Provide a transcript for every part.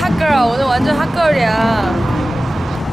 핫걸 오늘 완전 핫걸이야.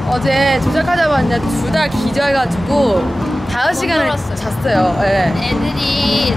어제 도착하자마자 둘 다 기절해가지고 다섯 시간을 놀았어요. 잤어요. 예. 애들이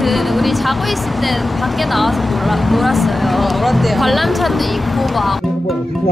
그 우리 자고 있을 때 밖에 나와서 놀아, 놀았어요. 어, 놀았대요. 관람차도 있고 막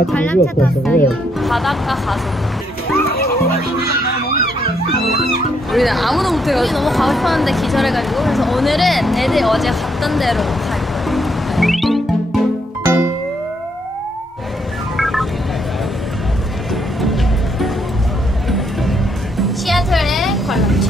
관람차 탔어요. 바닷가 가서 우리는 아무도 우리 못해가지고. 너무 가고 싶었는데 기절해가지고 그래서 오늘은 애들 어제 갔던 대로 갈 거예요. 시애틀의 관람차.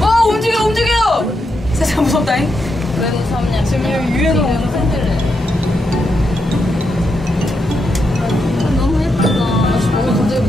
어 움직여 움직여. 세상 무섭다잉. 왜 무섭냐? 지금 유행어 팬들래. 너무 예쁘다. 어 갑자기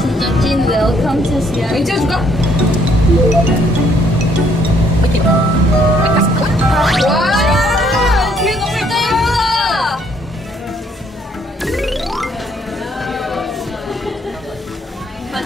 진짜 찐 웰컴 투 시애틀. 이 찍어줄까?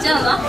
맞지 않아?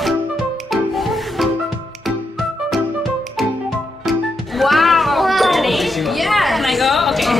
와우. Yes. Can I go? Okay.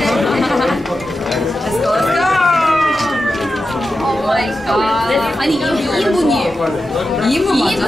let's go. Let's go. Oh my god. 아니 2인분이에요. 2인분 맞아?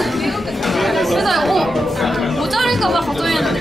그래서 어 모자랄까봐 걱정했는데.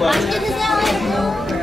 맛있게 드세요.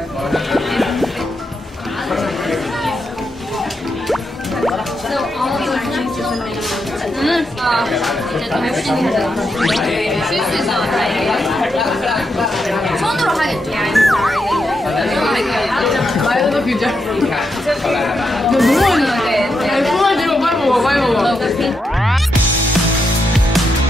음, 아, 이제 좀 쉬는데. 쉴수 있어. 손으로 하겠죠. 말도 규정.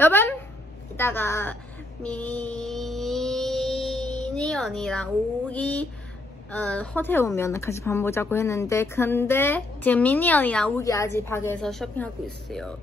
여러분? 이따가 미 니 언니랑 우기 어, 호텔 오면 같이 밥 먹자고 했는데 근데 지금 미니 언니랑 우기 아직 밖에서 쇼핑하고 있어요.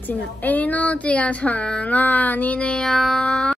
지금 에너지가 장난 아니네요.